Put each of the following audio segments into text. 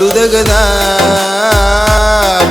ಮಾಡುದಗದ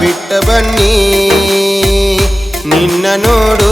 ಬಿಟ್ಟ ಬನ್ನಿ, ನಿನ್ನ ನೋಡು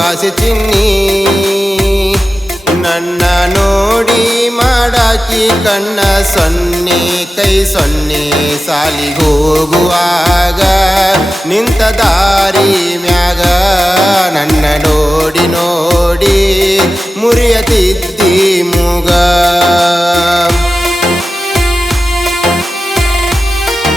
ಆಸೆ ಚಿನ್ನಿ. ನನ್ನ ನೋಡಿ ಮಾಡಾಕಿ ಕಣ್ಣ ಸೊನ್ನೆ, ಕೈ ಸೊನ್ನೆ ಸಾಲಿ ಹೋಗುವಾಗ ನಿಂತ ದಾರಿ ಮ್ಯಾಗ ನನ್ನ ನೋಡಿ ನೋಡಿ ಮುರಿಯತಿದ್ದಿ ಮೂಗ.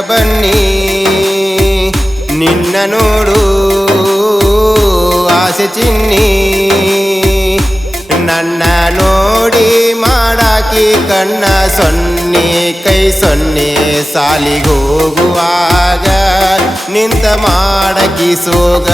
ಬನ್ನಿ. ನಿನ್ನ ನೋಡು ಆಸೆ ಚಿನ್ನಿ. ನನ್ನ ನೋಡಿ ಮಾಡಾಕಿ ಕಣ್ಣ ಸೊನ್ನೆ, ಕೈ ಸೊನ್ನೆ. ಸಾಲಿಗೋಗುವಾಗ ನಿಂತ ಮಾಡಕಿ ಸೋಗ.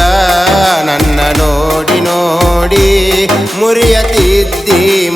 ನನ್ನ ನೋಡಿ ನೋಡಿ ಮುರಿಯತಿದ್ದಿ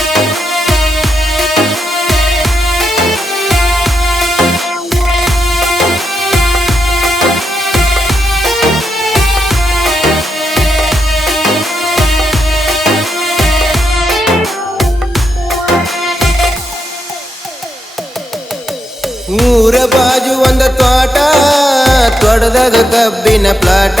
ಕಬ್ಬಿನ ಪ್ಲಾಟ.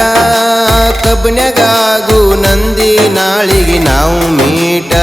ಕಬ್ಬಿನಗಾಗು ನಂದಿ ನಾಳಿಗೆ ನಾವು ಮೀಟ.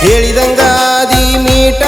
ಹೇಳಿದಂಗಾದಿ ಮೀಟ,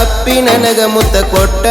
ಅಪ್ಪಿ ನನಗ ಮುತ್ತ ಕೊಟ್ಟ.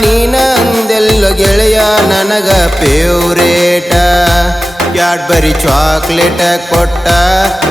ನೀನ ಅಂದೆಲ್ಲ ಗೆಳೆಯ ನನಗ ಫೇವ್ರೇಟ ಕ್ಯಾಡ್ಬರಿ ಚಾಕ್ಲೇಟ ಕೊಟ್ಟ,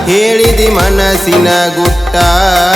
ಹೇಳಿದಿ ಮನಸ್ಸಿನ ಗುಟ್ಟ,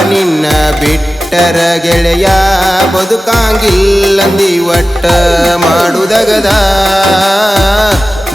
ನಿನ್ನ ಬಿಟ್ಟರ ಗೆಳೆಯ ಬದುಕಾಂಗಿಲ್ಲಂದಿ ಒಟ್ಟ ಮಾಡುದಗದ.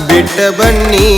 ಬಿಟ್ಟ ಬನ್ನಿ,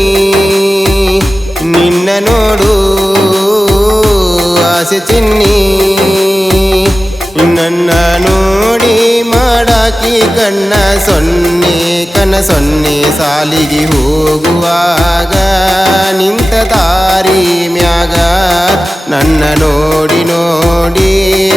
ನಿನ್ನ ನೋಡು, ಆಸೆ ಚಿನ್ನಿ. ನನ್ನ ನೋಡಿ ಮಾಡಾಕಿ ಕಣ್ಣ ಸೊನ್ನೆ ಕನ ಸೊನ್ನೆ ಸಾಲಿಗೆ ಹೋಗುವಾಗ ನಿಂತ ದಾರಿ ಮ್ಯಾಗ ನನ್ನ ನೋಡಿ ನೋಡಿ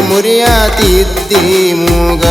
ಮುರಿಯಾತಿದ್ದಿ ಮೂಗ.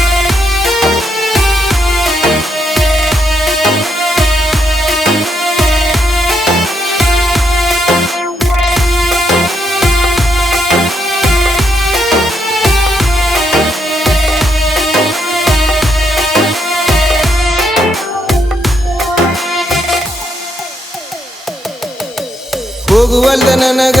ಹೋಗುವಲ್ದ ನನಗ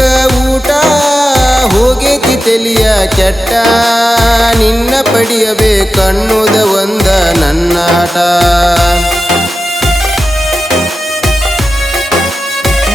ಊಟ, ಹೋಗೇತಿ ತೆಲಿಯ ಕೆಟ್ಟ. ನಿನ್ನ ಪಡೆಯಬೇಕನ್ನುದ ಒಂದ ನನ್ನಾಟ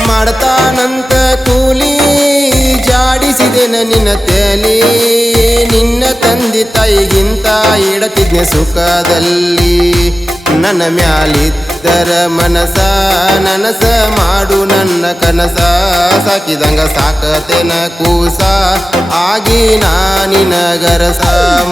ಮಾಡ್ತಾನಂತ ಕೂಲಿ, ಜಾಡಿಸಿದೆನ ನಿನ್ನ ತೆಲಿ. ನಿನ್ನ ತಂದೆ ತಾಯಿಗಿಂತ ಇಡತಿದ್ನೆ ಸುಖದಲ್ಲಿ. ನನ್ನ ಮ್ಯಾಲಿದ್ದರ ಮನಸ, ನನಸ ಮಾಡು ನನ್ನ ಕನಸ. ಸಾಕಿದಂಗ ಸಾಕತೆನ ಕೂಸ, ಆಗಿ ನಾನಿನ ಗರಸ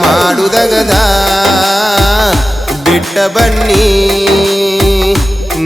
ಮಾಡುದಗದ ಬಿಟ್ಟ ಬನ್ನಿ,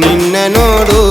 ನಿನ್ನ ನೋಡು,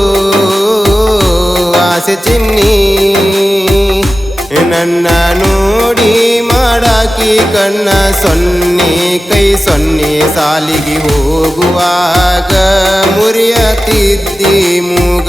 ಆಸೆ ಚಿನ್ನಿ. ನನ್ನ ನೋಡಿ ಮಾಡಾಕಿ ಕಣ್ಣ ಸೊನ್ನೆ, ಕೈ ಸೊನ್ನೆ ಸಾಲಿಗೆ ಹೋಗುವಾಗ ಮುರಿಯತಿದ್ದಿ ಮೂಗ,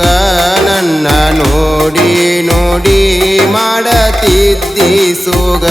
ನನ್ನ ನೋಡಿ ನೋಡಿ ಮಾಡತಿದ್ದಿ ಸೋಗ.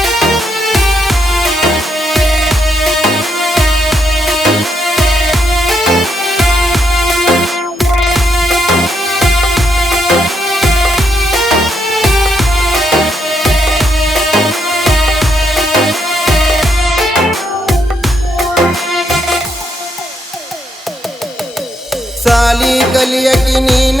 ಕಲಿಯಕಿ ನೀನ,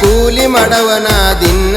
ಕೂಲಿ ಮಾಡವನ ದಿನ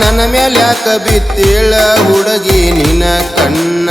ನನ್ನ ಮೇಲೆ ಯಾಕ ಬಿತ್ತೇಳ ಹುಡುಗಿ ನಿನ ಕಣ್ಣ.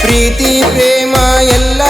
ಪ್ರೀತಿ, ಪ್ರೇಮ ಎಲ್ಲ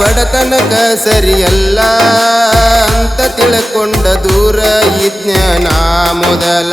ಬಡತನಕ ಸರಿಯಲ್ಲ. ಅಂತ ತಿಳ್ಕೊಂಡ ದೂರ ಇದ್ನ ಮೊದಲ.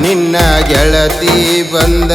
ನಿನ್ನ ಗೆಳತಿ ಬಂದ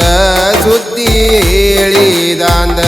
ಸುದ್ದಿ ಹೇಳಿದಾಂದ.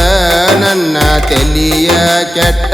ತೆಲಿಯ ಕೆಟ್ಟ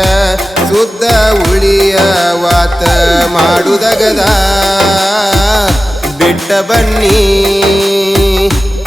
ಸುದ್ದ ಉಳಿಯ ವಾತ ಮಾಡುದಗದ. ಬಿಟ್ಟ ಬನ್ನಿ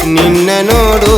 ನಿನ್ನ ನೋಡು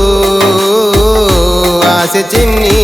ಆಸೆ ಚಿನ್ನಿ.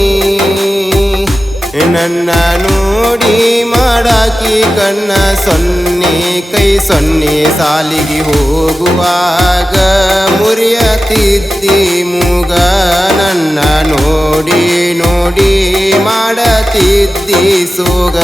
ನನ್ನ ನೋಡಿ ಮಾಡಾಕಿ ಕಣ್ಣ ಸೊನ್ನೆ, ಕೈ ಸೊನ್ನೆ ಸಾಲಿಗೆ ಹೋಗುವಾಗ ಮುರಿಯತಿದ್ದಿ ಮೂಗ ನನ್ನ ನೋಡಿ ನೋಡಿ ಮಾಡತಿದ್ದಿ ಸೋಗ.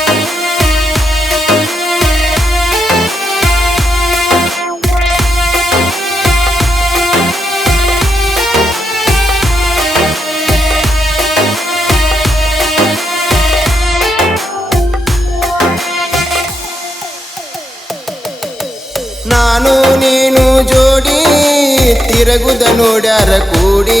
ತಿರುಗುದ ನೋಡ್ಯಾರ ಕೂಡಿ.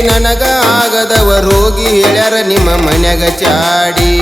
ನನಗ ಆಗದವ ರೋಗಿ ಹೇಳ್ಯಾರ ನಿಮ್ಮ ಮನ್ಯಾಗ ಚಾಡಿ.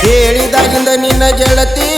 ಹೇಳಿದಾಗಿಂದ ನಿನ್ನ ಗೆಳತಿ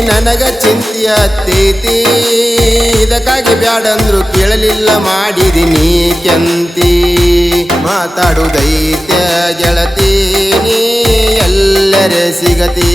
ನನಗ ಚಿಂತೆಯ ತೀತಿ ಇದಕ್ಕಾಗಿ ಬ್ಯಾಡಂದ್ರು ಕೇಳಲಿಲ್ಲ ಮಾಡಿದೀನಿ ಕೆಂತಿ. ಮಾತಾಡುದೈತ್ಯ ಗೆಳತಿ, ನೀ ಎಲ್ಲರ ಸಿಗತಿ,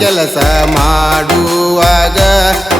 ಕೆಲಸ ಮಾಡುವಾಗ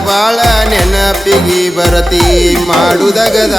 ಬಾಳ ನೆನಪಿಗೆ ಬರತಿ. ಮಾಡುದಗದ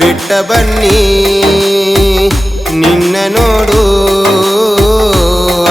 ಬಿಟ್ಟ ಬನ್ನಿ, ನಿನ್ನ ನೋಡು,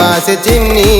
ಆಸೆ ಚಿನ್ನಿ.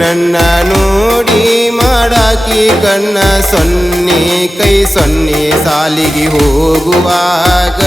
ನನ್ನ ನೋಡಿ ಮಾಡಾಕಿ ಕಣ್ಣ ಸೊನ್ನೆ, ಕೈ ಸೊನ್ನೆ ಸಾಲಿಗೆ ಹೋಗುವಾಗ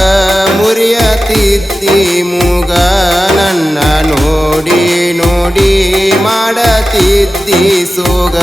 ಮುರಿಯತಿದ್ದಿ ಮೂಗ, ನನ್ನ ನೋಡಿ ನೋಡಿ ಮಾಡತಿದ್ದಿ ಸೋಗ.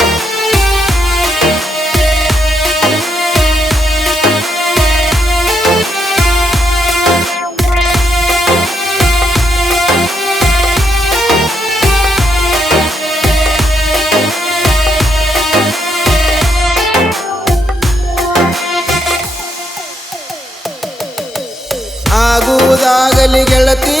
ಗೆಳತಿ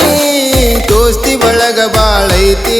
ದೋಸ್ತಿ ಬಳಗ ಬಾಳೈತಿ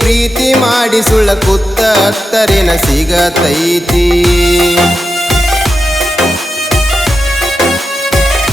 ಪ್ರೀತಿ ಮಾಡಿ ಸುಳ್ಳ ಕುತ್ತ ಹತ್ತರಿನ ಸಿಗತೈತಿ.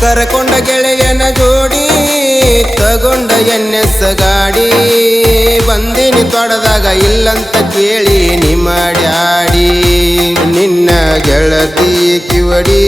ಕರಕೊಂಡ ಗೆಳೆಯನ ಜೋಡಿ ತಗೊಂಡ ಎನ್ನೆಸ್ಸ ಗಾಡಿ. ಬಂದಿನಿ ತೊಡದಾಗ ಇಲ್ಲಂತ ಕೇಳಿ ನಿಮ್ಮ ಡ್ಯಾಡಿ ನಿನ್ನ ಗೆಳತಿ ಕಿವಡಿ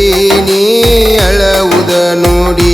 ನೀ ಅಳವುದ ನೋಡಿ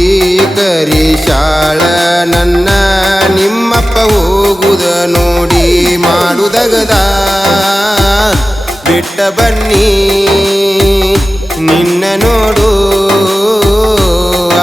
ಕರಿಶಾಳ ನನ್ನ ನಿಮ್ಮಪ್ಪ ಹೋಗುದ ನೋಡಿ ಮಾಡುದಗದ. ಬಿಟ್ಟ ಬನ್ನಿ, ನಿನ್ನ ನೋಡು,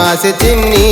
ಆಸೆ ಚಿನ್ನಿ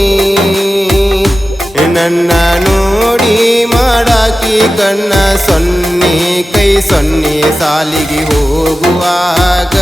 ನನ್ನ ನೋಡಿ ಮಾಡಾಕಿ ಕಣ್ಣ ಸೊನ್ನೆ ಕೈ ಸೊನ್ನೆ ಸಾಲಿಗೆ ಹೋಗುವಾಗ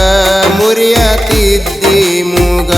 ಮುರಿಯತಿದ್ದಿ ಮೂಗ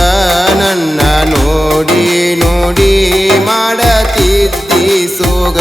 ನನ್ನ ನೋಡಿ ನೋಡಿ ಮಾಡತಿದ್ದಿ ಸೋಗ.